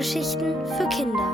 Hörgeschichten für Kinder.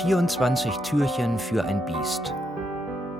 24 Türchen für ein Biest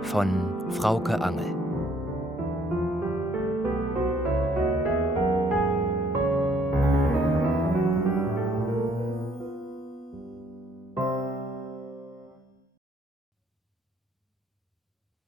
von Frauke Angel.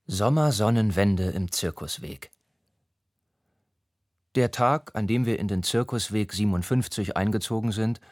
Sommersonnenwende im Zirkusweg. Der Tag, an dem wir in den Zirkusweg 57 eingezogen sind,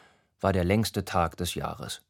war der längste Tag des Jahres.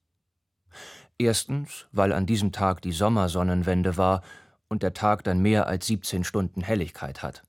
Erstens, weil an diesem Tag die Sommersonnenwende war und der Tag dann mehr als 17 Stunden Helligkeit hat.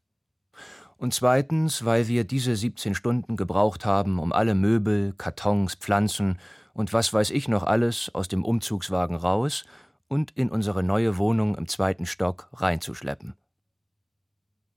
Und zweitens, weil wir diese 17 Stunden gebraucht haben, um alle Möbel, Kartons, Pflanzen und was weiß ich noch alles aus dem Umzugswagen raus und in unsere neue Wohnung im zweiten Stock reinzuschleppen.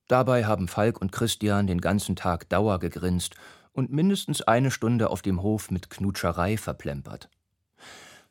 Dabei haben Falk und Christian den ganzen Tag Dauer gegrinst und mindestens eine Stunde auf dem Hof mit Knutscherei verplempert.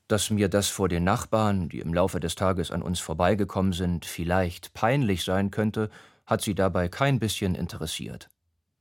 Dass mir das vor den Nachbarn, die im Laufe des Tages an uns vorbeigekommen sind, vielleicht peinlich sein könnte, hat sie dabei kein bisschen interessiert.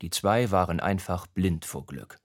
Die zwei waren einfach blind vor Glück.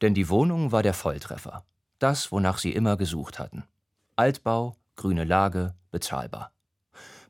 Denn die Wohnung war der Volltreffer, das, wonach sie immer gesucht hatten. Altbau, grüne Lage, bezahlbar.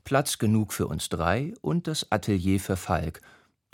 Platz genug für uns drei und das Atelier für Falk,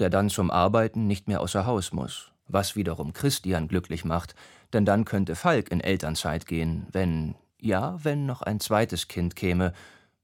der dann zum Arbeiten nicht mehr außer Haus muss, was wiederum Christian glücklich macht, denn dann könnte Falk in Elternzeit gehen, wenn, ja, wenn noch ein zweites Kind käme,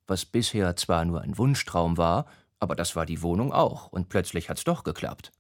was bisher zwar nur ein Wunschtraum war, aber das war die Wohnung auch, und plötzlich hat's doch geklappt.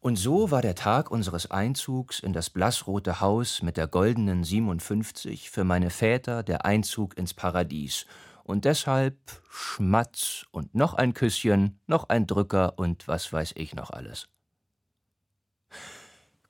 Und so war der Tag unseres Einzugs in das blassrote Haus mit der goldenen 57 für meine Väter der Einzug ins Paradies. Und deshalb Schmatz und noch ein Küsschen, noch ein Drücker und was weiß ich noch alles.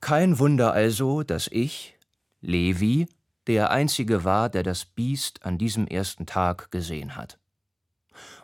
Kein Wunder also, dass ich, Levi, der Einzige war, der das Biest an diesem ersten Tag gesehen hat.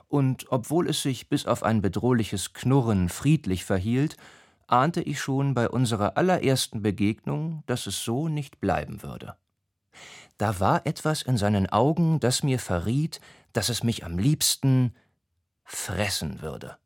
Und obwohl es sich bis auf ein bedrohliches Knurren friedlich verhielt, ahnte ich schon bei unserer allerersten Begegnung, dass es so nicht bleiben würde. Da war etwas in seinen Augen, das mir verriet, dass es mich am liebsten fressen würde.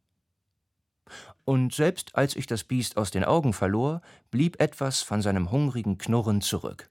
Und selbst als ich das Biest aus den Augen verlor, blieb etwas von seinem hungrigen Knurren zurück.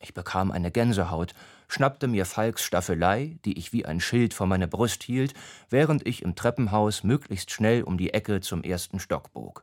Ich bekam eine Gänsehaut, schnappte mir Falks Staffelei, die ich wie ein Schild vor meine Brust hielt, während ich im Treppenhaus möglichst schnell um die Ecke zum ersten Stock bog.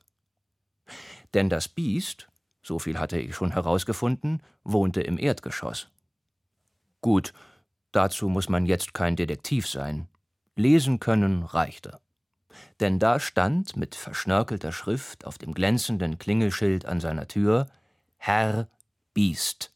Denn das Biest, so viel hatte ich schon herausgefunden, wohnte im Erdgeschoss. Gut, dazu muss man jetzt kein Detektiv sein. Lesen können reichte. Denn da stand mit verschnörkelter Schrift auf dem glänzenden Klingelschild an seiner Tür Herr Biest.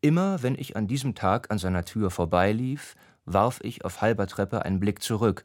Immer wenn ich an diesem Tag an seiner Tür vorbeilief, warf ich auf halber Treppe einen Blick zurück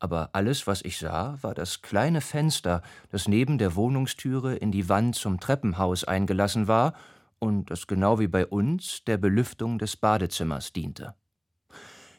aber alles, was ich sah, war das kleine Fenster, das neben der Wohnungstüre in die Wand zum Treppenhaus eingelassen war und das genau wie bei uns der Belüftung des Badezimmers diente.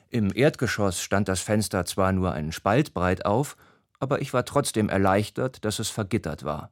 Im Erdgeschoss stand das Fenster zwar nur einen Spalt breit auf, aber ich war trotzdem erleichtert, dass es vergittert war.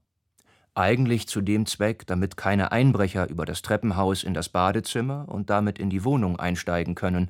Eigentlich zu dem Zweck, damit keine Einbrecher über das Treppenhaus in das Badezimmer und damit in die Wohnung einsteigen können,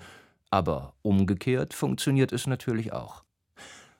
aber umgekehrt funktioniert es natürlich auch.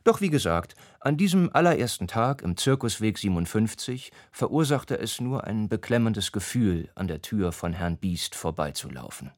Doch wie gesagt, an diesem allerersten Tag im Zirkusweg 57 verursachte es nur ein beklemmendes Gefühl, an der Tür von Herrn Biest vorbeizulaufen.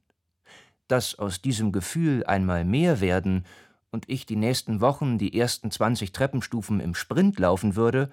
Dass aus diesem Gefühl einmal mehr werden und ich die nächsten Wochen die ersten 20 Treppenstufen im Sprint laufen würde,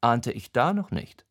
ahnte ich da noch nicht.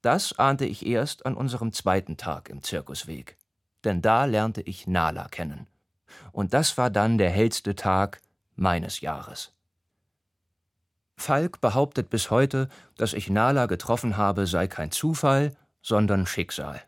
Das ahnte ich erst an unserem zweiten Tag im Zirkusweg. Denn da lernte ich Nala kennen. Und das war dann der hellste Tag meines Jahres. Falk behauptet bis heute, dass ich Nala getroffen habe, sei kein Zufall, sondern Schicksal.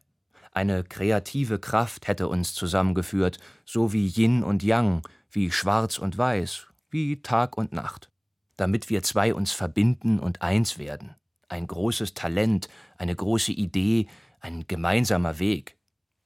Eine kreative Kraft hätte uns zusammengeführt, so wie Yin und Yang, wie Schwarz und Weiß, wie Tag und Nacht, damit wir zwei uns verbinden und eins werden. Ein großes Talent, eine große Idee, ein gemeinsamer Weg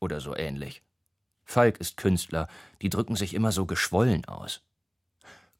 oder so ähnlich. Falk ist Künstler, die drücken sich immer so geschwollen aus.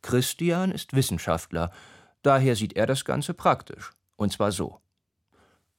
Christian ist Wissenschaftler Daher sieht er das Ganze praktisch. Und zwar so.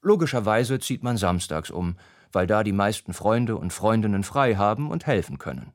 Logischerweise zieht man samstags um, weil da die meisten Freunde und Freundinnen frei haben und helfen können.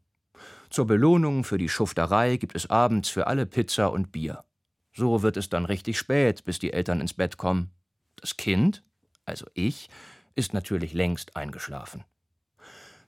Zur Belohnung für die Schufterei gibt es abends für alle Pizza und Bier. So wird es dann richtig spät, bis die Eltern ins Bett kommen. Das Kind, also ich, ist natürlich längst eingeschlafen.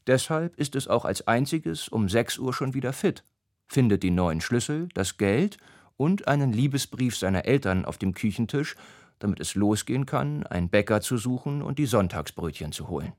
Deshalb ist es auch als einziges um sechs Uhr schon wieder fit, findet die neuen Schlüssel, das Geld und einen Liebesbrief seiner Eltern auf dem Küchentisch, damit es losgehen kann, einen Bäcker zu suchen und die Sonntagsbrötchen zu holen.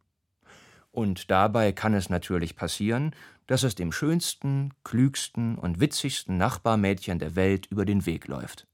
Und dabei kann es natürlich passieren, dass es dem schönsten, klügsten und witzigsten Nachbarmädchen der Welt über den Weg läuft.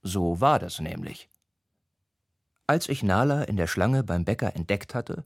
So war das nämlich. Als ich Nala in der Schlange beim Bäcker entdeckt hatte,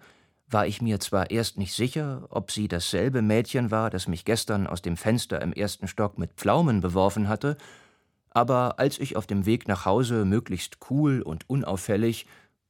war ich mir zwar erst nicht sicher, ob sie dasselbe Mädchen war, das mich gestern aus dem Fenster im ersten Stock mit Pflaumen beworfen hatte, aber als ich auf dem Weg nach Hause möglichst cool und unauffällig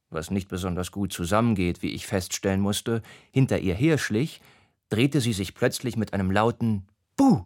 was nicht besonders gut zusammengeht, wie ich feststellen musste, hinter ihr herschlich, drehte sie sich plötzlich mit einem lauten Buh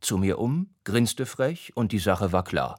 zu mir um, grinste frech und die Sache war klar.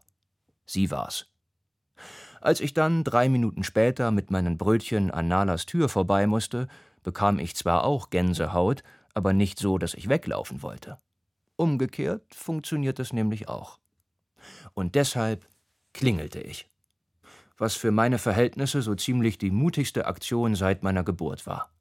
Sie war's. Als ich dann drei Minuten später mit meinen Brötchen an Nalas Tür vorbei musste, bekam ich zwar auch Gänsehaut, aber nicht so, dass ich weglaufen wollte. Umgekehrt funktioniert es nämlich auch. Und deshalb klingelte ich was für meine Verhältnisse so ziemlich die mutigste Aktion seit meiner Geburt war.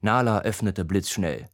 Nala öffnete blitzschnell,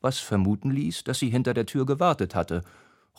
was vermuten ließ, dass sie hinter der Tür gewartet hatte,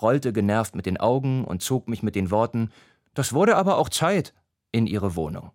rollte genervt mit den Augen und zog mich mit den Worten Das wurde aber auch Zeit in ihre Wohnung.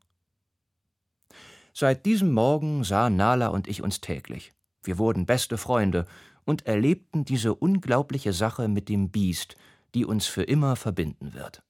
Seit diesem Morgen sahen Nala und ich uns täglich. Wir wurden beste Freunde und erlebten diese unglaubliche Sache mit dem Biest, die uns für immer verbinden wird.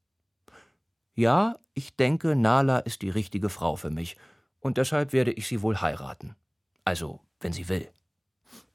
Ja, ich denke, Nala ist die richtige Frau für mich, und deshalb werde ich sie wohl heiraten. Also, wenn sie will.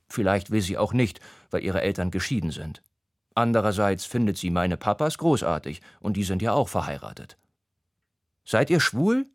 Vielleicht will sie auch nicht, weil ihre Eltern geschieden sind. Andererseits findet sie meine Papas großartig, und die sind ja auch verheiratet. Seid ihr schwul?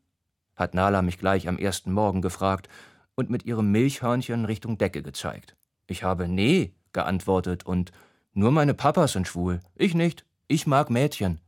hat Nala mich gleich am ersten Morgen gefragt und mit ihrem Milchhörnchen Richtung Decke gezeigt. Ich habe Nee geantwortet und nur meine Papas sind schwul, ich nicht, ich mag Mädchen.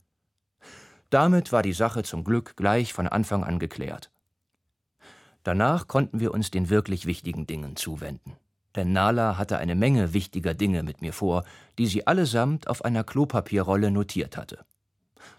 Damit war die Sache zum Glück gleich von Anfang an geklärt. Danach konnten wir uns den wirklich wichtigen Dingen zuwenden. Denn Nala hatte eine Menge wichtiger Dinge mit mir vor, die sie allesamt auf einer Klopapierrolle notiert hatte.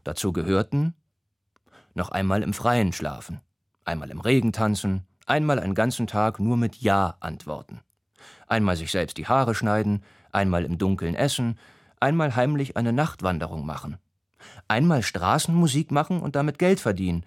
Dazu gehörten noch einmal im Freien schlafen, einmal im Regen tanzen, einmal einen ganzen Tag nur mit Ja antworten, einmal sich selbst die Haare schneiden, einmal im Dunkeln essen, einmal heimlich eine Nachtwanderung machen, Einmal Straßenmusik machen und damit Geld verdienen,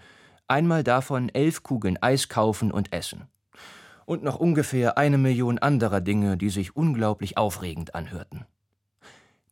einmal davon elf Kugeln Eis kaufen und essen. Und noch ungefähr eine Million anderer Dinge, die sich unglaublich aufregend anhörten.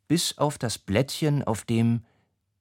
Bis auf das Blättchen, auf dem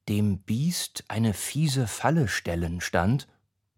dem Biest eine fiese Falle stellen stand,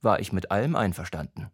war ich mit allem einverstanden.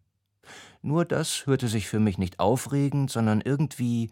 Nur das hörte sich für mich nicht aufregend, sondern irgendwie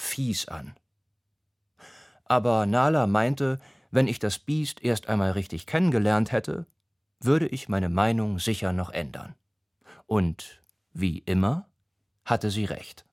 fies an. Aber Nala meinte, wenn ich das Biest erst einmal richtig kennengelernt hätte, würde ich meine Meinung sicher noch ändern. Und wie immer hatte sie recht.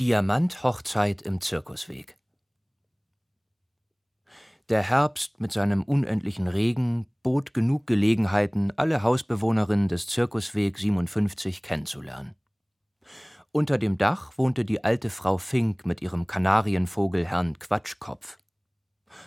Diamant-Hochzeit im Zirkusweg. Der Herbst mit seinem unendlichen Regen bot genug Gelegenheiten, alle Hausbewohnerinnen des Zirkusweg 57 kennenzulernen. Unter dem Dach wohnte die alte Frau Fink mit ihrem Kanarienvogel Herrn Quatschkopf.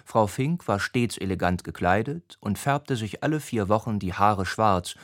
Frau Fink war stets elegant gekleidet und färbte sich alle vier Wochen die Haare schwarz,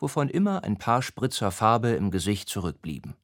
wovon immer ein paar Spritzer Farbe im Gesicht zurückblieben.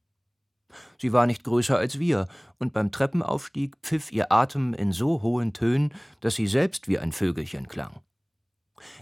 Sie war nicht größer als wir, und beim Treppenaufstieg pfiff ihr Atem in so hohen Tönen, dass sie selbst wie ein Vögelchen klang.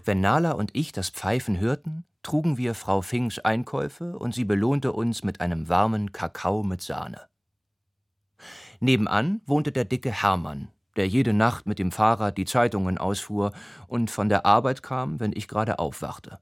Wenn Nala und ich das Pfeifen hörten, trugen wir Frau Finks Einkäufe und sie belohnte uns mit einem warmen Kakao mit Sahne. Nebenan wohnte der dicke Hermann, der jede Nacht mit dem Fahrrad die Zeitungen ausfuhr und von der Arbeit kam, wenn ich gerade aufwachte.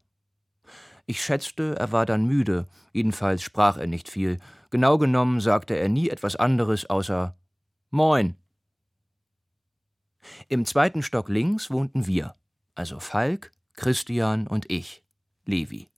Ich schätzte, er war dann müde, jedenfalls sprach er nicht viel. Genau genommen sagte er nie etwas anderes außer Moin. Im zweiten Stock links wohnten wir, also Falk, Christian und ich, Levi.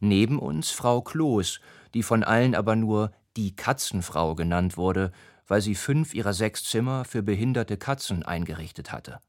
Neben uns Frau Kloß, die von allen aber nur die Katzenfrau genannt wurde, weil sie fünf ihrer sechs Zimmer für behinderte Katzen eingerichtet hatte.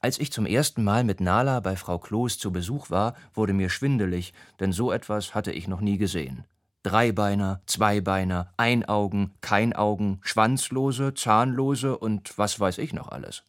Als ich zum ersten Mal mit Nala bei Frau Kloß zu Besuch war, wurde mir schwindelig, denn so etwas hatte ich noch nie gesehen. Dreibeiner, Zweibeiner, Einaugen, Keinaugen, Schwanzlose, Zahnlose und was weiß ich noch alles.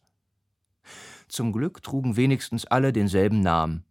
Zum Glück trugen wenigstens alle denselben Namen,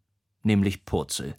nämlich Purzel.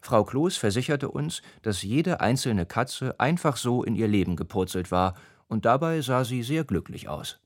Frau Kloß versicherte uns, dass jede einzelne Katze einfach so in ihr Leben gepurzelt war, und dabei sah sie sehr glücklich aus.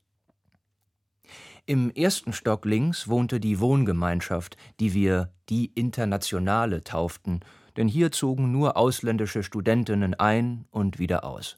Im ersten Stock links wohnte die Wohngemeinschaft, die wir die Internationale tauften, denn hier zogen nur ausländische Studentinnen ein und wieder aus.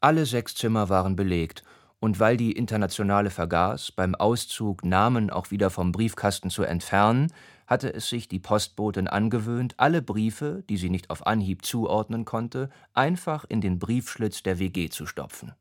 Alle sechs Zimmer waren belegt, und weil die Internationale vergaß, beim Auszug Namen auch wieder vom Briefkasten zu entfernen, hatte es sich die Postbotin angewöhnt, alle Briefe, die sie nicht auf Anhieb zuordnen konnte, einfach in den Briefschlitz der WG zu stopfen.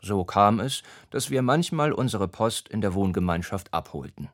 So kam es, dass wir manchmal unsere Post in der Wohngemeinschaft abholten.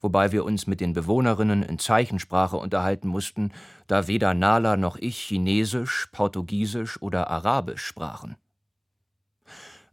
Wobei wir uns mit den Bewohnerinnen in Zeichensprache unterhalten mussten, da weder Nala noch ich Chinesisch, Portugiesisch oder Arabisch sprachen.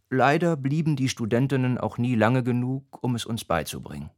Leider blieben die Studentinnen auch nie lange genug, um es uns beizubringen.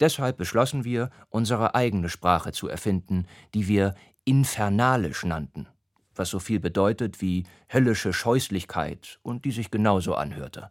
Deshalb beschlossen wir, unsere eigene Sprache zu erfinden, die wir Infernalisch nannten was so viel bedeutet wie höllische Scheußlichkeit und die sich genauso anhörte.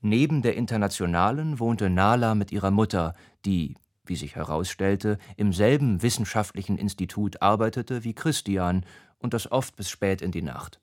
Neben der Internationalen wohnte Nala mit ihrer Mutter, die, wie sich herausstellte, im selben wissenschaftlichen Institut arbeitete wie Christian und das oft bis spät in die Nacht.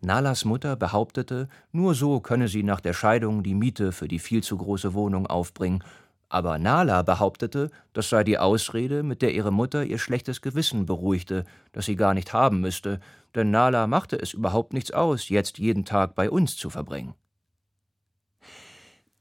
Nalas Mutter behauptete, nur so könne sie nach der Scheidung die Miete für die viel zu große Wohnung aufbringen aber Nala behauptete, das sei die Ausrede, mit der ihre Mutter ihr schlechtes Gewissen beruhigte, das sie gar nicht haben müsste, denn Nala machte es überhaupt nichts aus, jetzt jeden Tag bei uns zu verbringen.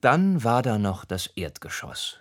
Dann war da noch das Erdgeschoss.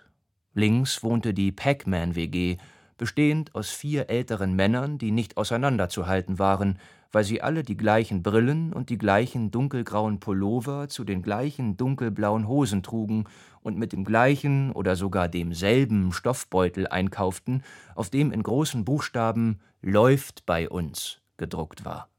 Links wohnte die Pac-Man-WG, bestehend aus vier älteren Männern, die nicht auseinanderzuhalten waren, weil sie alle die gleichen Brillen und die gleichen dunkelgrauen Pullover zu den gleichen dunkelblauen Hosen trugen und mit dem gleichen oder sogar demselben Stoffbeutel einkauften, auf dem in großen Buchstaben Läuft bei uns gedruckt war.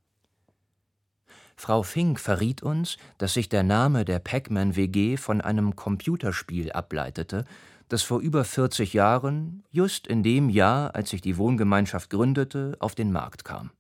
Frau Fink verriet uns, dass sich der Name der Pac-Man WG von einem Computerspiel ableitete, das vor über 40 Jahren, just in dem Jahr, als sich die Wohngemeinschaft gründete, auf den Markt kam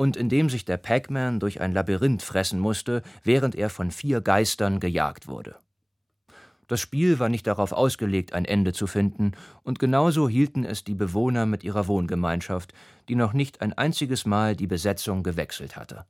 und in dem sich der Pac-Man durch ein Labyrinth fressen musste, während er von vier Geistern gejagt wurde. Das Spiel war nicht darauf ausgelegt, ein Ende zu finden, und genauso hielten es die Bewohner mit ihrer Wohngemeinschaft, die noch nicht ein einziges Mal die Besetzung gewechselt hatte.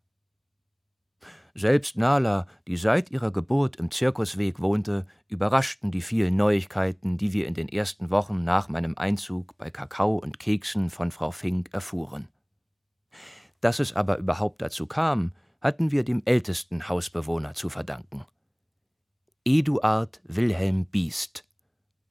Selbst Nala, die seit ihrer Geburt im Zirkusweg wohnte, überraschten die vielen Neuigkeiten, die wir in den ersten Wochen nach meinem Einzug bei Kakao und Keksen von Frau Fink erfuhren. Dass es aber überhaupt dazu kam, hatten wir dem ältesten Hausbewohner zu verdanken. Eduard Wilhelm Biest,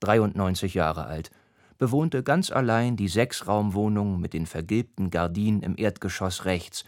93 Jahre alt, bewohnte ganz allein die Sechsraumwohnung mit den vergilbten Gardinen im Erdgeschoss rechts,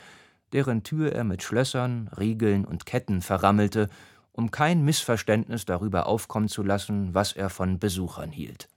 deren Tür er mit Schlössern, Riegeln und Ketten verrammelte, um kein Missverständnis darüber aufkommen zu lassen, was er von Besuchern hielt.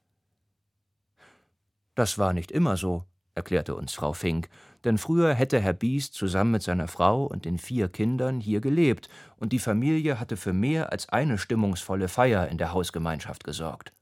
Das war nicht immer so, erklärte uns Frau Fink, denn früher hätte Herr Biest zusammen mit seiner Frau und den vier Kindern hier gelebt, und die Familie hatte für mehr als eine stimmungsvolle Feier in der Hausgemeinschaft gesorgt.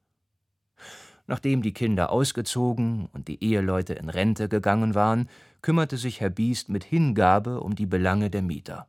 Nachdem die Kinder ausgezogen und die Eheleute in Rente gegangen waren, kümmerte sich Herr Biest mit Hingabe um die Belange der Mieter.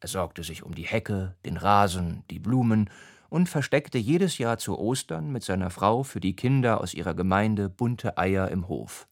Er sorgte sich um die Hecke, den Rasen, die Blumen und versteckte jedes Jahr zu Ostern mit seiner Frau für die Kinder aus ihrer Gemeinde bunte Eier im Hof.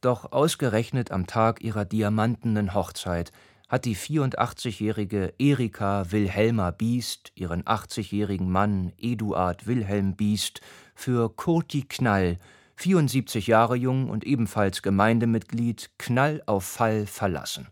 Doch ausgerechnet am Tag ihrer diamantenen Hochzeit hat die 84-jährige Erika Wilhelma Biest ihren 80-jährigen Mann Eduard Wilhelm Biest für Kurti Knall, 74 Jahre jung und ebenfalls Gemeindemitglied, Knall auf Fall verlassen.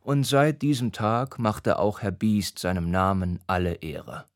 Und seit diesem Tag machte auch Herr Biest seinem Namen alle Ehre.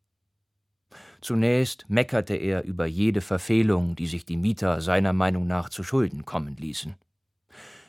Zunächst meckerte er über jede Verfehlung, die sich die Mieter seiner Meinung nach zu Schulden kommen ließen.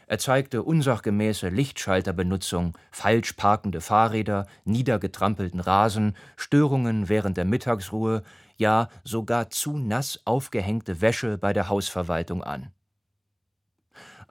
Er zeigte unsachgemäße Lichtschalterbenutzung, falsch parkende Fahrräder, niedergetrampelten Rasen, Störungen während der Mittagsruhe, ja sogar zu nass aufgehängte Wäsche bei der Hausverwaltung an.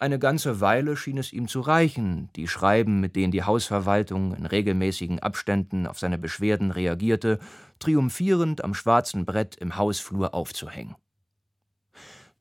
Eine ganze Weile schien es ihm zu reichen, die Schreiben, mit denen die Hausverwaltung in regelmäßigen Abständen auf seine Beschwerden reagierte, triumphierend am schwarzen Brett im Hausflur aufzuhängen.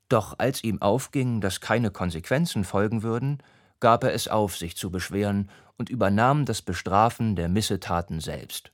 Doch als ihm aufging, dass keine Konsequenzen folgen würden, gab er es auf, sich zu beschweren und übernahm das Bestrafen der Missetaten selbst.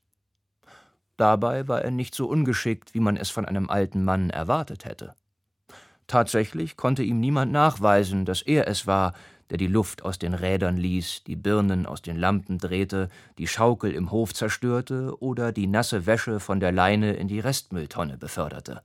Dabei war er nicht so ungeschickt, wie man es von einem alten Mann erwartet hätte. Tatsächlich konnte ihm niemand nachweisen, dass er es war, der die Luft aus den Rädern ließ, die Birnen aus den Lampen drehte, die Schaukel im Hof zerstörte oder die nasse Wäsche von der Leine in die Restmülltonne beförderte.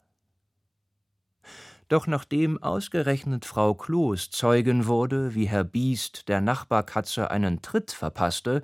Doch nachdem ausgerechnet Frau Kloß Zeugin wurde, wie Herr Biest der Nachbarkatze einen Tritt verpasste,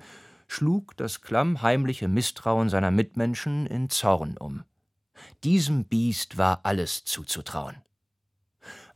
schlug das klammheimliche Misstrauen seiner Mitmenschen in Zorn um. Diesem Biest war alles zuzutrauen.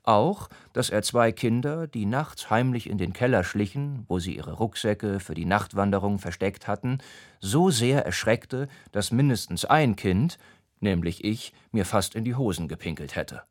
Auch, dass er zwei Kinder, die nachts heimlich in den Keller schlichen, wo sie ihre Rucksäcke für die Nachtwanderung versteckt hatten, so sehr erschreckte, dass mindestens ein Kind, nämlich ich, mir fast in die Hosen gepinkelt hätte.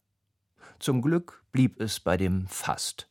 Zum Glück blieb es bei dem fast.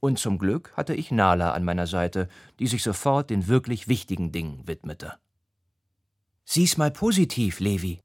Und zum Glück hatte ich Nala an meiner Seite, die sich sofort den wirklich wichtigen Dingen widmete. Sieh's mal positiv, Levi,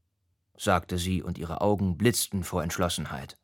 sagte sie, und ihre Augen blitzten vor Entschlossenheit.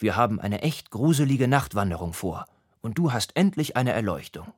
Wir haben eine echt gruselige Nachtwanderung vor, und du hast endlich eine Erleuchtung.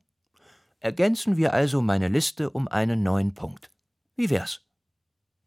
Ergänzen wir also meine Liste um einen neuen Punkt. Wie wär's?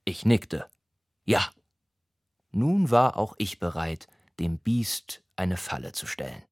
Ich nickte. Ja. Nun war auch ich bereit, dem Biest eine Falle zu stellen.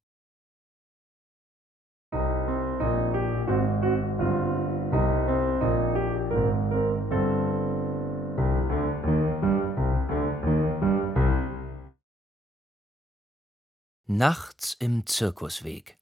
Nachts im Zirkusweg.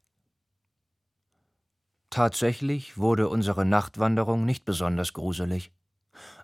Tatsächlich wurde unsere Nachtwanderung nicht besonders gruselig.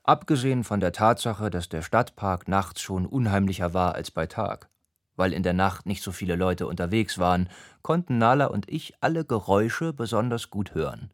Abgesehen von der Tatsache, dass der Stadtpark nachts schon unheimlicher war als bei Tag. Weil in der Nacht nicht so viele Leute unterwegs waren, konnten Nala und ich alle Geräusche besonders gut hören.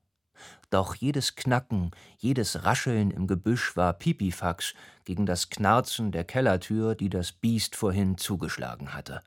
Doch jedes Knacken, jedes Rascheln im Gebüsch war Pipifax gegen das Knarzen der Kellertür, die das Biest vorhin zugeschlagen hatte.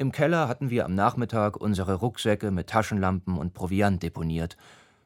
Im Keller hatten wir am Nachmittag unsere Rucksäcke mit Taschenlampen und Proviant deponiert.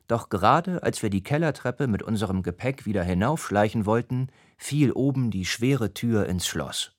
Doch gerade als wir die Kellertreppe mit unserem Gepäck wieder hinaufschleichen wollten, fiel oben die schwere Tür ins Schloss.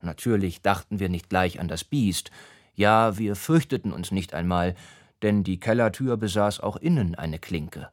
Natürlich dachten wir nicht gleich an das Biest, ja, wir fürchteten uns nicht einmal, denn die Kellertür besaß auch innen eine Klinke.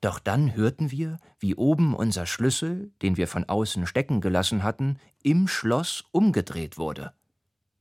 Doch dann hörten wir, wie oben unser Schlüssel, den wir von außen stecken gelassen hatten, im Schloss umgedreht wurde.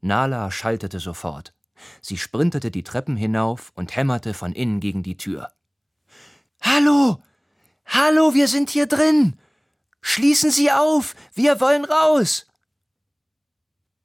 Nala schaltete sofort. Sie sprintete die Treppen hinauf und hämmerte von innen gegen die Tür. Hallo! Hallo, wir sind hier drin! Schließen Sie auf! Wir wollen raus!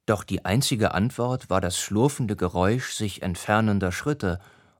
Doch die einzige Antwort war das schlurfende Geräusch sich entfernender Schritte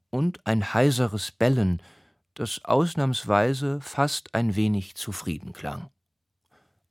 und ein heiseres Bellen, das ausnahmsweise fast ein wenig zufrieden klang.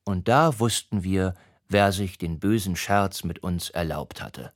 Und da wussten wir, wer sich den bösen Scherz mit uns erlaubt hatte.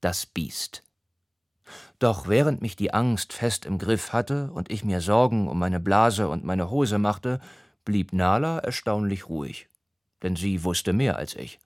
Das Biest. Doch während mich die Angst fest im Griff hatte und ich mir Sorgen um meine Blase und meine Hose machte, blieb Nala erstaunlich ruhig, denn sie wusste mehr als ich.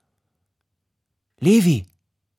Levi,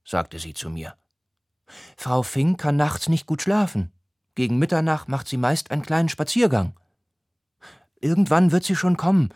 sagte sie zu mir, Frau Fink kann nachts nicht gut schlafen. Gegen Mitternacht macht sie meist einen kleinen Spaziergang. Irgendwann wird sie schon kommen,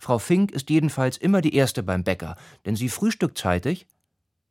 Frau Fink ist jedenfalls immer die Erste beim Bäcker, denn sie frühstückt zeitig,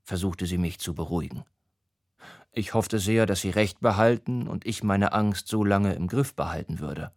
versuchte sie mich zu beruhigen. Ich hoffte sehr, dass sie Recht behalten und ich meine Angst so lange im Griff behalten würde.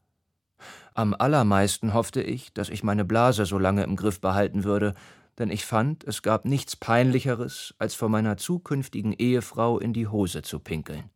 Am allermeisten hoffte ich, dass ich meine Blase so lange im Griff behalten würde, denn ich fand, es gab nichts Peinlicheres, als vor meiner zukünftigen Ehefrau in die Hose zu pinkeln.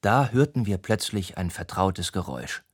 Da hörten wir plötzlich ein vertrautes Geräusch.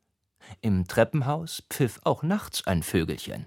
Im Treppenhaus pfiff auch nachts ein Vögelchen.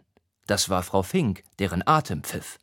Das war Frau Fink, deren Atem pfiff.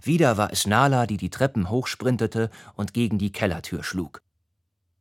Wieder war es Nala, die die Treppen hochsprintete und gegen die Kellertür schlug.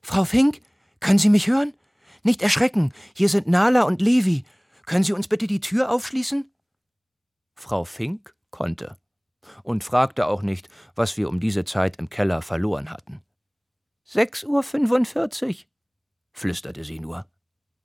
Frau Fink, können Sie mich hören? Nicht erschrecken, hier sind Nala und Levi. Können Sie uns bitte die Tür aufschließen? Frau Fink konnte und fragte auch nicht, was wir um diese Zeit im Keller verloren hatten. Sechs Uhr fünfundvierzig, flüsterte sie nur.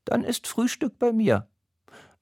Dann ist Frühstück bei mir.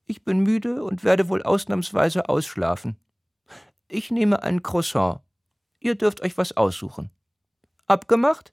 Ich bin müde und werde wohl ausnahmsweise ausschlafen. Ich nehme ein Croissant. Ihr dürft euch was aussuchen. Abgemacht?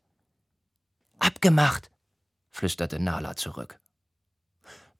Abgemacht, flüsterte Nala zurück.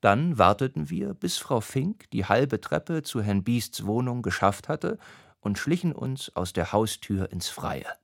Dann warteten wir, bis Frau Fink die halbe Treppe zu Herrn Biests Wohnung geschafft hatte und schlichen uns aus der Haustür ins Freie.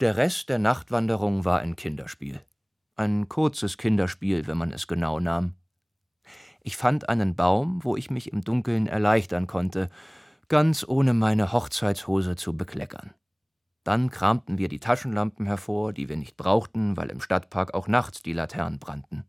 Der Rest der Nachtwanderung war ein Kinderspiel. Ein kurzes Kinderspiel, wenn man es genau nahm. Ich fand einen Baum, wo ich mich im Dunkeln erleichtern konnte, ganz ohne meine Hochzeitshose zu bekleckern. Dann kramten wir die Taschenlampen hervor, die wir nicht brauchten, weil im Stadtpark auch nachts die Laternen brannten.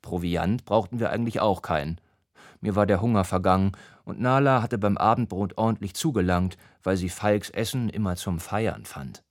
Proviant brauchten wir eigentlich auch keinen. Mir war der Hunger vergangen, und Nala hatte beim Abendbrot ordentlich zugelangt, weil sie Falks Essen immer zum Feiern fand.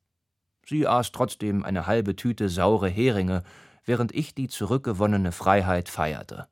Sie aß trotzdem eine halbe Tüte saure Heringe, während ich die zurückgewonnene Freiheit feierte.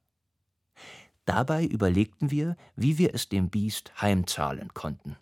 Dabei überlegten wir, wie wir es dem Biest heimzahlen konnten.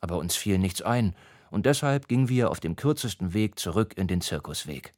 Aber uns fiel nichts ein, und deshalb gingen wir auf dem kürzesten Weg zurück in den Zirkusweg.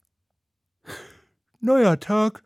Neuer Tag,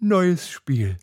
neues Spiel,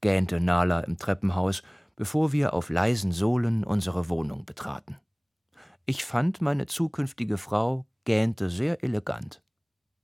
gähnte Nala im Treppenhaus, bevor wir auf leisen Sohlen unsere Wohnung betraten. Ich fand, meine zukünftige Frau gähnte sehr elegant.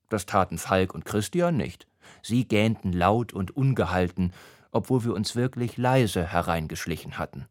Das taten Falk und Christian nicht. Sie gähnten laut und ungehalten, obwohl wir uns wirklich leise hereingeschlichen hatten.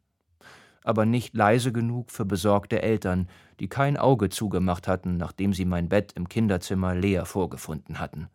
Aber nicht leise genug für besorgte Eltern, die kein Auge zugemacht hatten, nachdem sie mein Bett im Kinderzimmer leer vorgefunden hatten.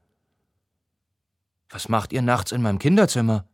Was macht ihr nachts in meinem Kinderzimmer?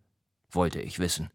wollte ich wissen.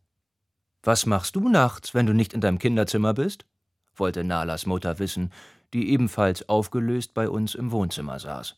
Was machst du nachts, wenn du nicht in deinem Kinderzimmer bist? wollte Nalas Mutter wissen, die ebenfalls aufgelöst bei uns im Wohnzimmer saß.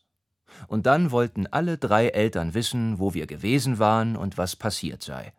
Und dann wollten alle drei Eltern wissen, wo wir gewesen waren und was passiert sei.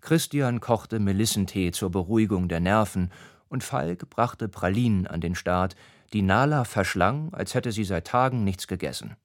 Christian kochte Melissentee zur Beruhigung der Nerven, und Falk brachte Pralinen an den Start, die Nala verschlang, als hätte sie seit Tagen nichts gegessen.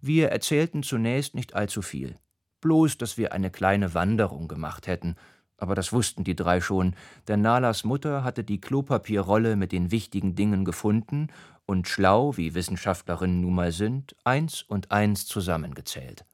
Wir erzählten zunächst nicht allzu viel, bloß, dass wir eine kleine Wanderung gemacht hätten, aber das wussten die drei schon, denn Nalas Mutter hatte die Klopapierrolle mit den wichtigen Dingen gefunden und schlau, wie Wissenschaftlerinnen nun mal sind, eins und eins zusammengezählt.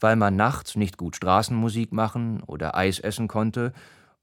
Weil man nachts nicht gut Straßenmusik machen oder Eis essen konnte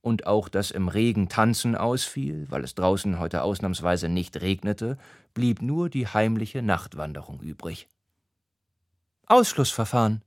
und auch das im Regen tanzen ausfiel, weil es draußen heute ausnahmsweise nicht regnete, blieb nur die heimliche Nachtwanderung übrig. Ausschlussverfahren,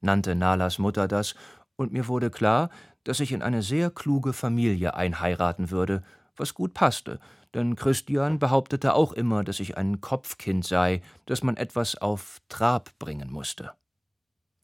nannte Nalas Mutter das und mir wurde klar, dass ich in eine sehr kluge Familie einheiraten würde, was gut passte, denn Christian behauptete auch immer, dass ich ein Kopfkind sei, das man etwas auf Trab bringen musste.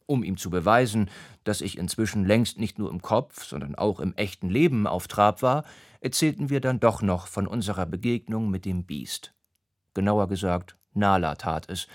Um ihm zu beweisen, dass ich inzwischen längst nicht nur im Kopf, sondern auch im echten Leben auf Trab war, erzählten wir dann doch noch von unserer Begegnung mit dem Biest. Genauer gesagt, Nala tat es,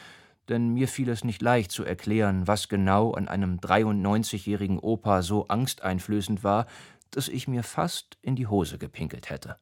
denn mir fiel es nicht leicht zu erklären, was genau an einem 93-jährigen Opa so angsteinflößend war, dass ich mir fast in die Hose gepinkelt hätte.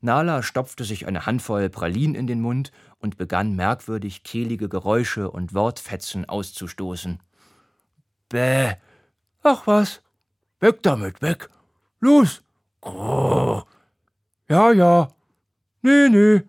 Nala stopfte sich eine Handvoll Pralinen in den Mund und begann merkwürdig kehlige Geräusche und Wortfetzen auszustoßen. Bäh. Ach was. Weg damit, weg. Los. Oh. Ja, ja. Nee, nee.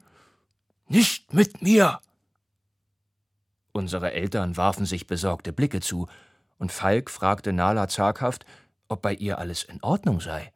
Nicht mit mir. Unsere Eltern warfen sich besorgte Blicke zu, und Falk fragte Nala zaghaft, ob bei ihr alles in Ordnung sei.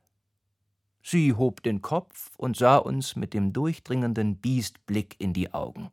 Sie hob den Kopf und sah uns mit dem durchdringenden Biestblick in die Augen.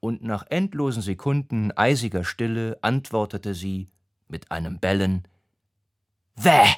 Und nach endlosen Sekunden eisiger Stille antwortete sie mit einem Bellen Wäh!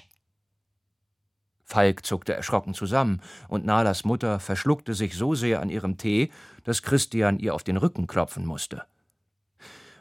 Falk zuckte erschrocken zusammen, und Nalas Mutter verschluckte sich so sehr an ihrem Tee, dass Christian ihr auf den Rücken klopfen musste.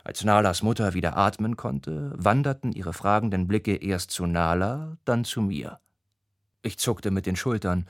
Als Nalas Mutter wieder atmen konnte, wanderten ihre fragenden Blicke erst zu Nala, dann zu mir. Ich zuckte mit den Schultern,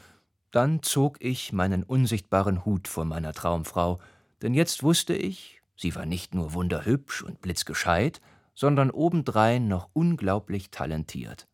dann zog ich meinen unsichtbaren Hut vor meiner Traumfrau, denn jetzt wusste ich, sie war nicht nur wunderhübsch und blitzgescheit, sondern obendrein noch unglaublich talentiert.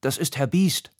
Das ist Herr Biest,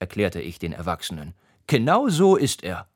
erklärte ich den Erwachsenen. Genau so ist er.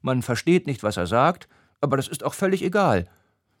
Man versteht nicht, was er sagt, aber das ist auch völlig egal.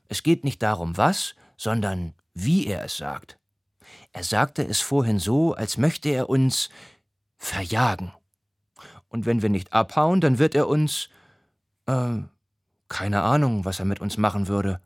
Es geht nicht darum, was, sondern wie er es sagt. Er sagte es vorhin so, als möchte er uns verjagen. Und wenn wir nicht abhauen, dann wird er uns. Äh, keine Ahnung, was er mit uns machen würde.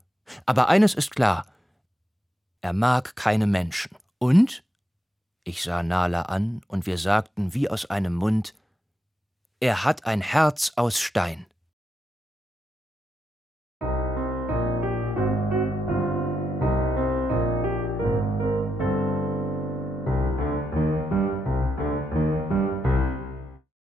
Aber eines ist klar: Er mag keine Menschen. Und? Ich sah Nala an, und wir sagten wie aus einem Mund: Er hat ein Herz aus Stein.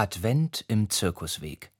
Advent im Zirkusweg.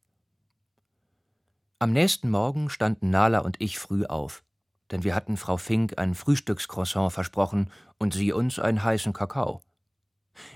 Am nächsten Morgen standen Nala und ich früh auf, denn wir hatten Frau Fink ein Frühstückscroissant versprochen und sie uns einen heißen Kakao.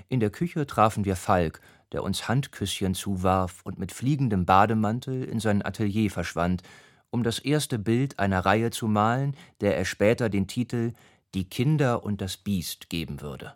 In der Küche trafen wir Falk, der uns Handküsschen zuwarf und mit fliegendem Bademantel in sein Atelier verschwand, um das erste Bild einer Reihe zu malen, der er später den Titel Die Kinder und das Biest geben würde.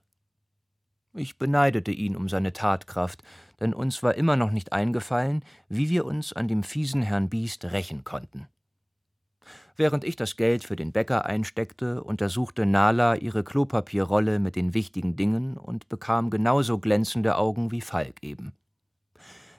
Ich beneidete ihn um seine Tatkraft, denn uns war immer noch nicht eingefallen, wie wir uns an dem fiesen Herrn Biest rächen konnten. Während ich das Geld für den Bäcker einsteckte, untersuchte Nala ihre Klopapierrolle mit den wichtigen Dingen und bekam genauso glänzende Augen wie Falk eben.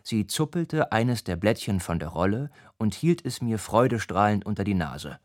Sie zuppelte eines der Blättchen von der Rolle und hielt es mir freudestrahlend unter die Nase.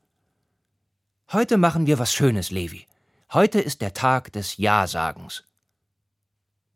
Heute machen wir was Schönes, Levi. Heute ist der Tag des Ja-Sagens.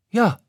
Ja,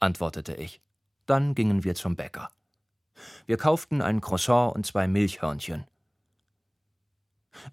antwortete ich. Dann gingen wir zum Bäcker. Wir kauften ein Croissant und zwei Milchhörnchen.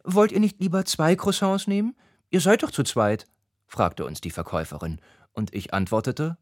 Wollt ihr nicht lieber zwei Croissants nehmen? Ihr seid doch zu zweit, fragte uns die Verkäuferin, und ich antwortete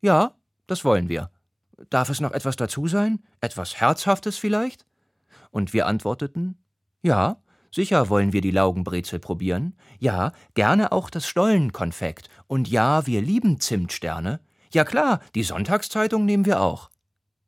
Ja, das wollen wir. Darf es noch etwas dazu sein? Etwas Herzhaftes vielleicht? Und wir antworteten Ja, sicher wollen wir die Laugenbrezel probieren. Ja, gerne auch das Stollenkonfekt. Und ja, wir lieben Zimtsterne. Ja klar, die Sonntagszeitung nehmen wir auch.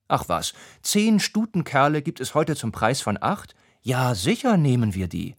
Ach was, zehn Stutenkerle gibt es heute zum Preis von acht? Ja, sicher nehmen wir die.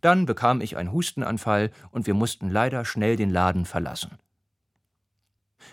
Dann bekam ich einen Hustenanfall und wir mussten leider schnell den Laden verlassen.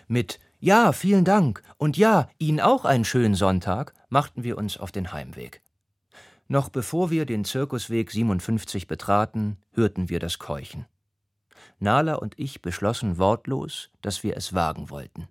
Mit Ja, vielen Dank und ja, Ihnen auch einen schönen Sonntag machten wir uns auf den Heimweg. Noch bevor wir den Zirkusweg 57 betraten, hörten wir das Keuchen. Nala und ich beschlossen wortlos, dass wir es wagen wollten.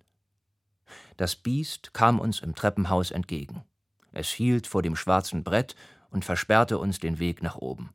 Das Biest kam uns im Treppenhaus entgegen. Es hielt vor dem schwarzen Brett und versperrte uns den Weg nach oben.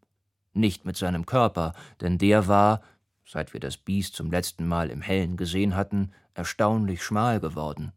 Nicht mit seinem Körper, denn der war, seit wir das Biest zum letzten Mal im Hellen gesehen hatten, erstaunlich schmal geworden.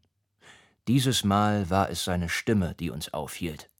Dieses Mal war es seine Stimme, die uns aufhielt.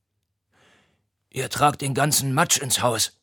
Ihr tragt den ganzen Matsch ins Haus,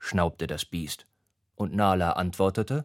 schnaubte das Biest. Und Nala antwortete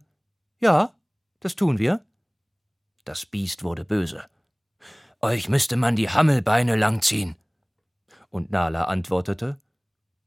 Ja, das tun wir. Das Biest wurde böse. Euch müsste man die Hammelbeine langziehen. Und Nala antwortete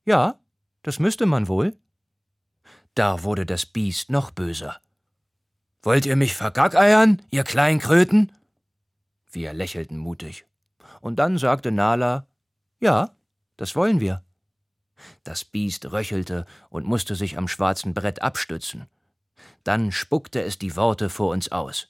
Ja, das müsste man wohl. Da wurde das Biest noch böser. Wollt ihr mich vergackeiern, ihr kleinen Kröten? Wir lächelten mutig. Und dann sagte Nala Ja, das wollen wir. Das Biest röchelte und musste sich am schwarzen Brett abstützen. Dann spuckte es die Worte vor uns aus.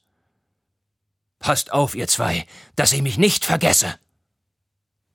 Passt auf, ihr zwei, dass ich mich nicht vergesse.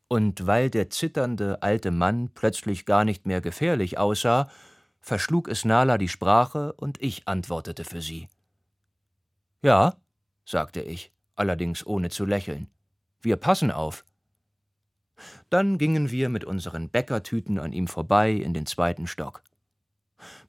Und weil der zitternde alte Mann plötzlich gar nicht mehr gefährlich aussah, verschlug es Nala die Sprache und ich antwortete für sie. Ja, sagte ich, allerdings ohne zu lächeln. Wir passen auf. Dann gingen wir mit unseren Bäckertüten an ihm vorbei in den zweiten Stock.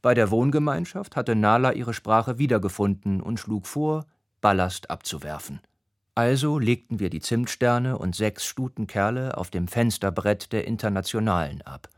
Bei der Wohngemeinschaft hatte Nala ihre Sprache wiedergefunden und schlug vor, Ballast abzuwerfen. Also legten wir die Zimtsterne und sechs Stutenkerle auf dem Fensterbrett der Internationalen ab.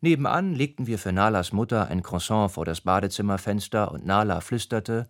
Nebenan legten wir für Nalas Mutter ein Croissant vor das Badezimmerfenster und Nala flüsterte: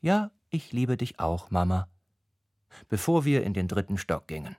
Ja, ich liebe dich auch, Mama. Bevor wir in den dritten Stock gingen.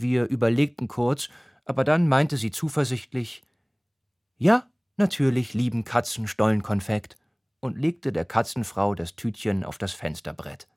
Wir überlegten kurz, aber dann meinte sie zuversichtlich Ja, natürlich lieben Katzen Stollenkonfekt und legte der Katzenfrau das Tütchen auf das Fensterbrett.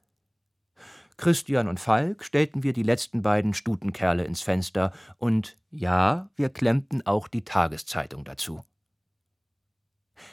Christian und Falk stellten wir die letzten beiden Stutenkerle ins Fenster und ja, wir klemmten auch die Tageszeitung dazu.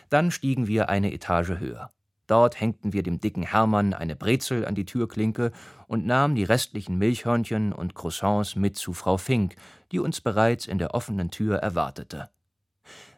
Dann stiegen wir eine Etage höher. Dort hängten wir dem dicken Hermann eine Brezel an die Türklinke und nahmen die restlichen Milchhörnchen und Croissants mit zu Frau Fink, die uns bereits in der offenen Tür erwartete.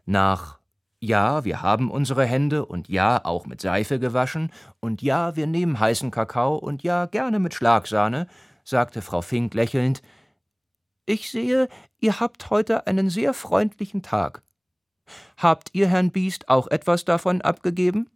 Nach ja, wir haben unsere Hände und ja, auch mit Seife gewaschen und ja, wir nehmen heißen Kakao und ja, gerne mit Schlagsahne, sagte Frau Fink lächelnd. Ich sehe, ihr habt heute einen sehr freundlichen Tag. Habt ihr Herrn Biest auch etwas davon abgegeben?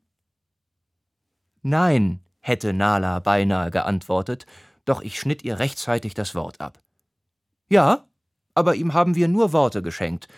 Nein, hätte Nala beinahe geantwortet, doch ich schnitt ihr rechtzeitig das Wort ab. Ja, aber ihm haben wir nur Worte geschenkt,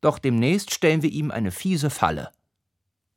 doch demnächst stellen wir ihm eine fiese Falle.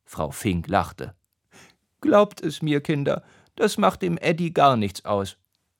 Frau Fink lachte. Glaubt es mir, Kinder, das macht dem Eddie gar nichts aus.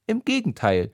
Im Gegenteil,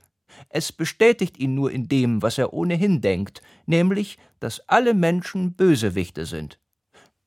es bestätigt ihn nur in dem, was er ohnehin denkt, nämlich, dass alle Menschen Bösewichte sind.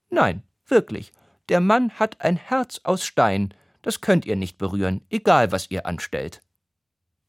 Nein, wirklich, der Mann hat ein Herz aus Stein, das könnt ihr nicht berühren, egal was ihr anstellt.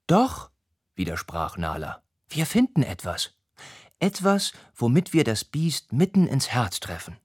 Doch, widersprach Nala, wir finden etwas. Etwas, womit wir das Biest mitten ins Herz treffen.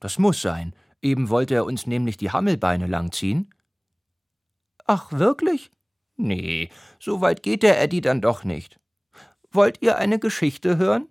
Das muss sein, eben wollte er uns nämlich die Hammelbeine langziehen. Ach, wirklich? Nee, so weit geht der Eddie dann doch nicht. Wollt ihr eine Geschichte hören?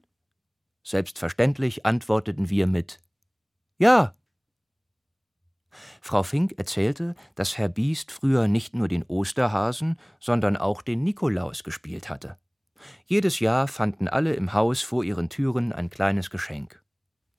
Selbstverständlich antworteten wir mit Ja. Frau Fink erzählte, dass Herr Biest früher nicht nur den Osterhasen, sondern auch den Nikolaus gespielt hatte. Jedes Jahr fanden alle im Haus vor ihren Türen ein kleines Geschenk.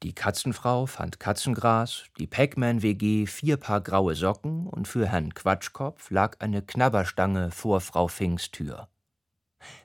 Die Katzenfrau fand Katzengras, die Pac-Man-WG vier Paar graue Socken und für Herrn Quatschkopf lag eine Knabberstange vor Frau Finks Tür.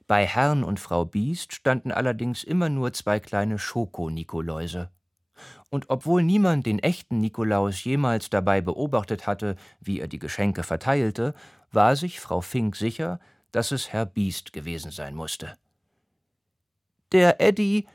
Bei Herrn und Frau Biest standen allerdings immer nur zwei kleine Schoko-Nikoläuse. Und obwohl niemand den echten Nikolaus jemals dabei beobachtet hatte, wie er die Geschenke verteilte, war sich Frau Fink sicher, dass es Herr Biest gewesen sein musste. Der Eddie,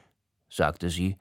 sagte sie,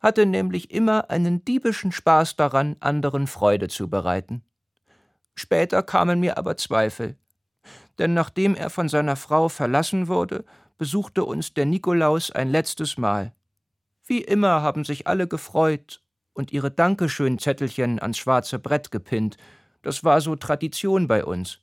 hatte nämlich immer einen diebischen Spaß daran, anderen Freude zu bereiten. Später kamen mir aber Zweifel, denn nachdem er von seiner Frau verlassen wurde, besuchte uns der Nikolaus ein letztes Mal. Wie immer haben sich alle gefreut und ihre Dankeschön-Zettelchen ans schwarze Brett gepinnt. Das war so Tradition bei uns.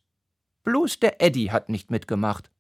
Bloß der Eddy hat nicht mitgemacht.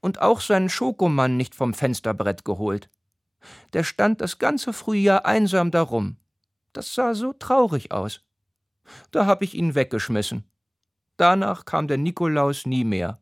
Und auch seinen Schokomann nicht vom Fensterbrett geholt. Der stand das ganze Frühjahr einsam darum. Das sah so traurig aus. Da hab ich ihn weggeschmissen. Danach kam der Nikolaus nie mehr.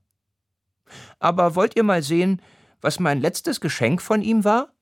Aber wollt ihr mal sehen, was mein letztes Geschenk von ihm war?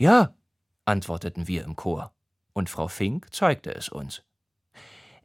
Ja, antworteten wir im Chor, und Frau Fink zeigte es uns.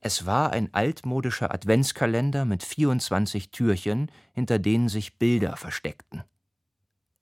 Es war ein altmodischer Adventskalender mit 24 Türchen, hinter denen sich Bilder versteckten.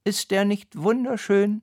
Ist der nicht wunderschön?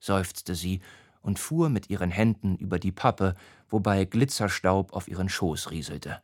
seufzte sie und fuhr mit ihren Händen über die Pappe, wobei Glitzerstaub auf ihren Schoß rieselte.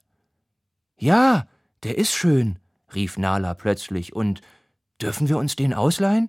Ja, der ist schön, rief Nala plötzlich, und dürfen wir uns den ausleihen?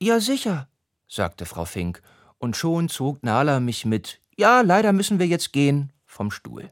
Ja, sicher, sagte Frau Fink, und schon zog Nala mich mit Ja, leider müssen wir jetzt gehen vom Stuhl.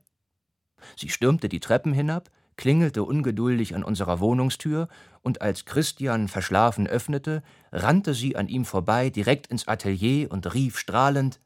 Sie stürmte die Treppen hinab, klingelte ungeduldig an unserer Wohnungstür, und als Christian verschlafen öffnete, rannte sie an ihm vorbei direkt ins Atelier und rief strahlend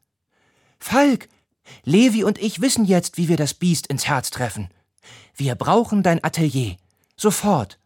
Falk, Levi und ich wissen jetzt, wie wir das Biest ins Herz treffen. Wir brauchen dein Atelier. Sofort.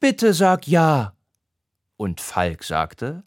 Bitte sag ja. Und Falk sagte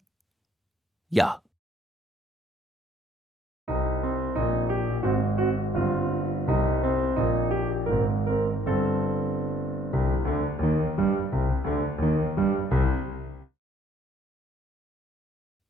Ja.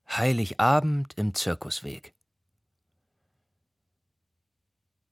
Heiligabend im Zirkusweg.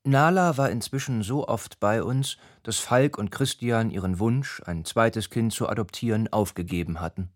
Nala war inzwischen so oft bei uns, dass Falk und Christian ihren Wunsch, ein zweites Kind zu adoptieren, aufgegeben hatten.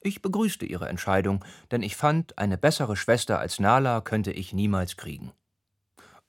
Ich begrüßte ihre Entscheidung, denn ich fand, eine bessere Schwester als Nala könnte ich niemals kriegen.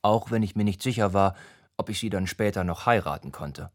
Auch wenn ich mir nicht sicher war, ob ich sie dann später noch heiraten konnte.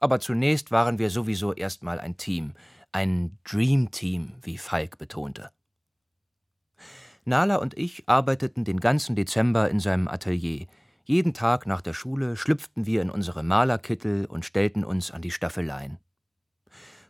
Aber zunächst waren wir sowieso erstmal ein Team, ein Dream Team, wie Falk betonte. Nala und ich arbeiteten den ganzen Dezember in seinem Atelier. Jeden Tag nach der Schule schlüpften wir in unsere Malerkittel und stellten uns an die Staffeleien.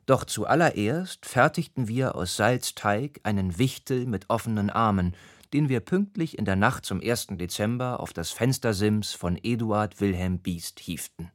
Doch zuallererst fertigten wir aus Salzteig einen Wichtel mit offenen Armen, den wir pünktlich in der Nacht zum 1. Dezember auf das Fenstersims von Eduard Wilhelm Biest hieften.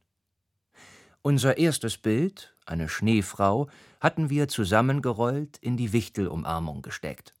Unser erstes Bild, eine Schneefrau, hatten wir zusammengerollt in die Wichtelumarmung gesteckt.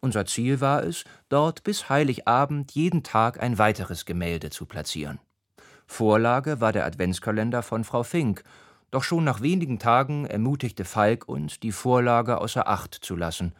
Unser Ziel war es, dort bis Heiligabend jeden Tag ein weiteres Gemälde zu platzieren. Vorlage war der Adventskalender von Frau Fink, doch schon nach wenigen Tagen ermutigte Falk uns, die Vorlage außer Acht zu lassen.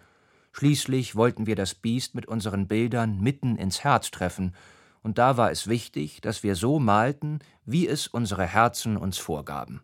Schließlich wollten wir das Biest mit unseren Bildern mitten ins Herz treffen, und da war es wichtig, dass wir so malten, wie es unsere Herzen uns vorgaben.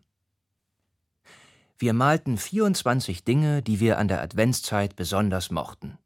Wir malten 24 Dinge, die wir an der Adventszeit besonders mochten.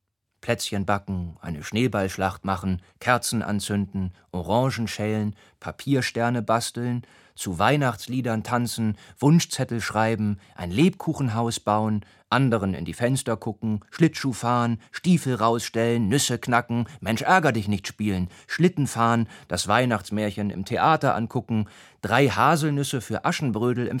Plätzchen backen, eine Schneeballschlacht machen, Kerzen anzünden, Orangen schälen, Papiersterne basteln, zu Weihnachtsliedern tanzen, Wunschzettel schreiben, ein Lebkuchenhaus bauen, anderen in die Fenster gucken, Schlittschuh fahren, Stiefel rausstellen, Nüsse knacken, Mensch ärger dich nicht spielen, Schlitten fahren, das Weihnachtsmärchen im Theater angucken, drei Haselnüsse für Aschenbrödel im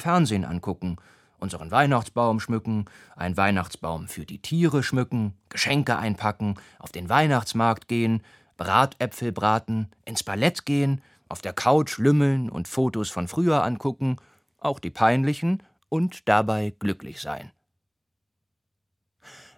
Fernsehen angucken, unseren Weihnachtsbaum schmücken, einen Weihnachtsbaum für die Tiere schmücken, Geschenke einpacken, auf den Weihnachtsmarkt gehen, Bratäpfel braten, ins Ballett gehen, auf der Couch lümmeln und Fotos von früher angucken, auch die peinlichen, und dabei glücklich sein.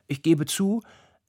Ich gebe zu,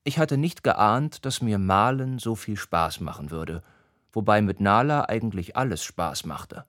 ich hatte nicht geahnt, dass mir Malen so viel Spaß machen würde, wobei mit Nala eigentlich alles Spaß machte.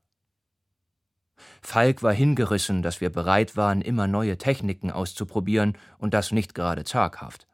Falk war hingerissen, dass wir bereit waren, immer neue Techniken auszuprobieren und das nicht gerade zaghaft.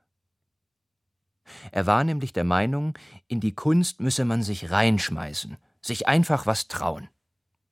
Er war nämlich der Meinung, in die Kunst müsse man sich reinschmeißen, sich einfach was trauen.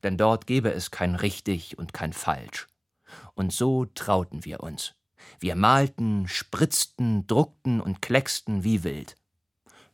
Denn dort gebe es kein richtig und kein falsch. Und so trauten wir uns. Wir malten, spritzten, druckten und klecksten wie wild.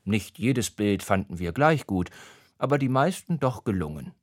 Nicht jedes Bild fanden wir gleich gut, aber die meisten doch gelungen.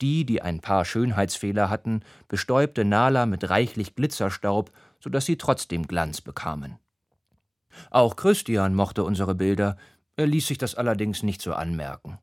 Die, die ein paar Schönheitsfehler hatten, bestäubte Nala mit reichlich Glitzerstaub, so dass sie trotzdem Glanz bekamen. Auch Christian mochte unsere Bilder, er ließ sich das allerdings nicht so anmerken.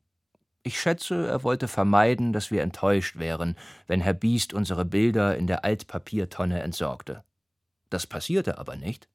Ich schätze, er wollte vermeiden, dass wir enttäuscht wären, wenn Herr Biest unsere Bilder in der Altpapiertonne entsorgte. Das passierte aber nicht.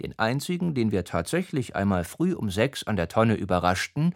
Den einzigen, den wir tatsächlich einmal früh um sechs an der Tonne überraschten,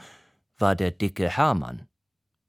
war der dicke Hermann.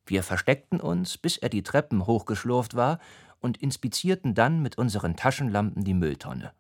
Wir versteckten uns, bis er die Treppen hochgeschlurft war, und inspizierten dann mit unseren Taschenlampen die Mülltonne.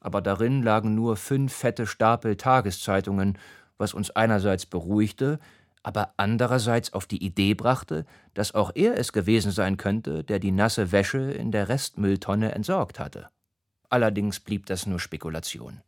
Aber darin lagen nur fünf fette Stapel Tageszeitungen, was uns einerseits beruhigte, aber andererseits auf die Idee brachte, dass auch er es gewesen sein könnte, der die nasse Wäsche in der Restmülltonne entsorgt hatte. Allerdings blieb das nur Spekulation.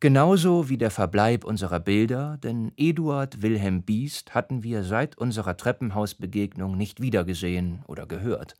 Genauso wie der Verbleib unserer Bilder, denn Eduard Wilhelm Biest hatten wir seit unserer Treppenhausbegegnung nicht wiedergesehen oder gehört.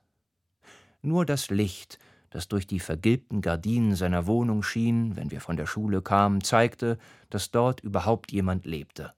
Nur das Licht, das durch die vergilbten Gardinen seiner Wohnung schien, wenn wir von der Schule kamen, zeigte, dass dort überhaupt jemand lebte.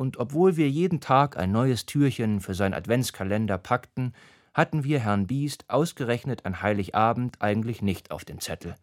Und obwohl wir jeden Tag ein neues Türchen für sein Adventskalender packten, hatten wir Herrn Biest ausgerechnet an Heiligabend eigentlich nicht auf dem Zettel.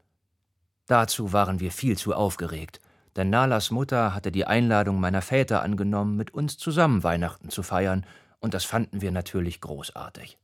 Dazu waren wir viel zu aufgeregt, denn Nalas Mutter hatte die Einladung meiner Väter angenommen, mit uns zusammen Weihnachten zu feiern, und das fanden wir natürlich großartig.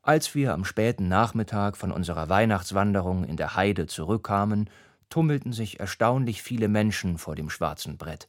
Als wir am späten Nachmittag von unserer Weihnachtswanderung in der Heide zurückkamen, tummelten sich erstaunlich viele Menschen vor dem schwarzen Brett.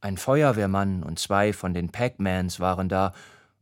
Ein Feuerwehrmann und zwei von den Packmans waren da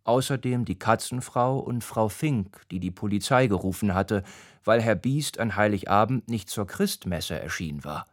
außerdem die Katzenfrau und Frau Fink, die die Polizei gerufen hatte, weil Herr Biest an Heiligabend nicht zur Christmesse erschienen war.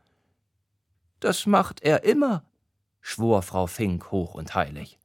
Das macht er immer, schwor Frau Fink hoch und heilig.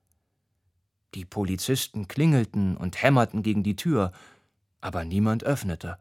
Die Polizisten klingelten und hämmerten gegen die Tür, aber niemand öffnete.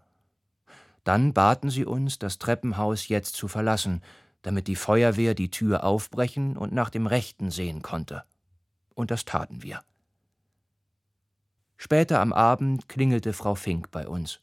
Dann baten sie uns, das Treppenhaus jetzt zu verlassen, damit die Feuerwehr die Tür aufbrechen und nach dem Rechten sehen konnte. Und das taten wir. Später am Abend klingelte Frau Fink bei uns.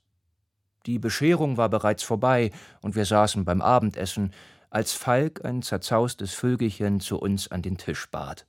Die Bescherung war bereits vorbei und wir saßen beim Abendessen, als Falk ein zerzaustes Vögelchen zu uns an den Tisch bat.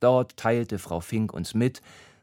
Dort teilte Frau Fink uns mit,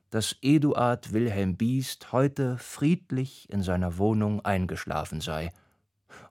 dass Eduard Wilhelm Biest heute friedlich in seiner Wohnung eingeschlafen sei.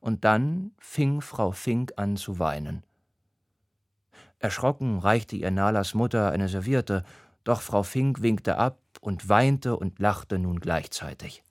Und dann fing Frau Fink an zu weinen. Erschrocken reichte ihr Nalas Mutter eine Serviette, doch Frau Fink winkte ab und weinte und lachte nun gleichzeitig.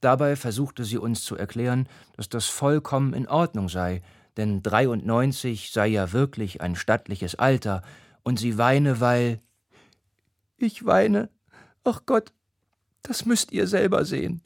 Dabei versuchte sie uns zu erklären, dass das vollkommen in Ordnung sei, denn 93 sei ja wirklich ein stattliches Alter, und sie weine, weil Ich weine. Ach Gott, das müsst ihr selber sehen,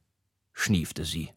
schniefte sie.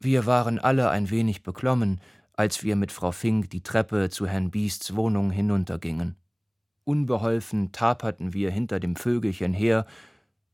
Wir waren alle ein wenig beklommen, als wir mit Frau Fink die Treppe zu Herrn Biests Wohnung hinuntergingen. Unbeholfen taperten wir hinter dem Vögelchen her,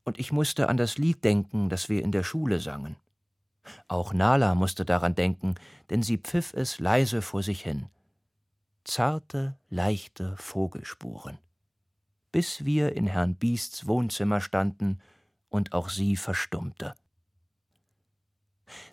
und ich musste an das Lied denken, das wir in der Schule sangen. Auch Nala musste daran denken, denn sie pfiff es leise vor sich hin. Zarte, leichte Vogelspuren. bis wir in Herrn Biests Wohnzimmer standen und auch sie verstummte.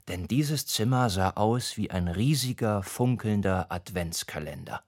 Denn dieses Zimmer sah aus wie ein riesiger, funkelnder Adventskalender.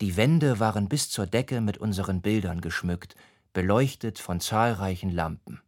Die Wände waren bis zur Decke mit unseren Bildern geschmückt, beleuchtet von zahlreichen Lampen.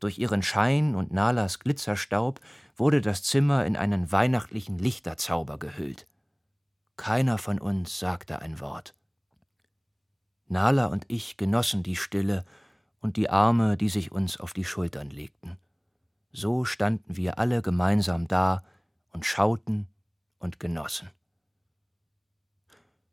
Durch ihren Schein und Nalas Glitzerstaub wurde das Zimmer in einen weihnachtlichen Lichterzauber gehüllt. Keiner von uns sagte ein Wort. Nala und ich genossen die Stille und die Arme, die sich uns auf die Schultern legten. So standen wir alle gemeinsam da und schauten und genossen.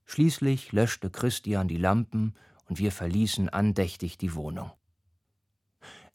Schließlich löschte Christian die Lampen und wir verließen andächtig die Wohnung.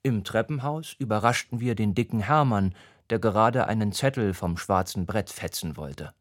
Im Treppenhaus überraschten wir den dicken Hermann, der gerade einen Zettel vom schwarzen Brett fetzen wollte.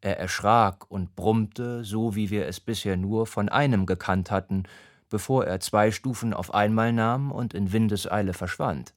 Er erschrak und brummte, so wie wir es bisher nur von einem gekannt hatten, bevor er zwei Stufen auf einmal nahm und in Windeseile verschwand.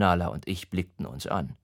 Nala und ich blickten uns an.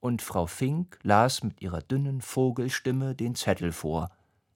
Und Frau Fink las mit ihrer dünnen Vogelstimme den Zettel vor.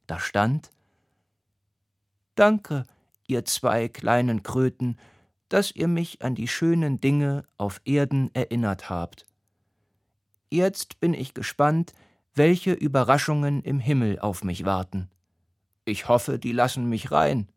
Da stand Danke, ihr zwei kleinen Kröten, dass ihr mich an die schönen Dinge auf Erden erinnert habt. Jetzt bin ich gespannt, welche Überraschungen im Himmel auf mich warten. Ich hoffe, die lassen mich rein.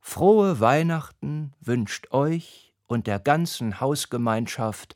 Frohe Weihnachten wünscht euch und der ganzen Hausgemeinschaft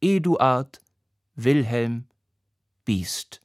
Eduard Wilhelm Biest.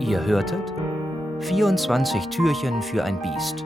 Ihr hörtet 24 Türchen für ein Biest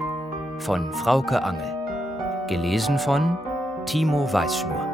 von Frauke Angel. Gelesen von Timo Weißschnur.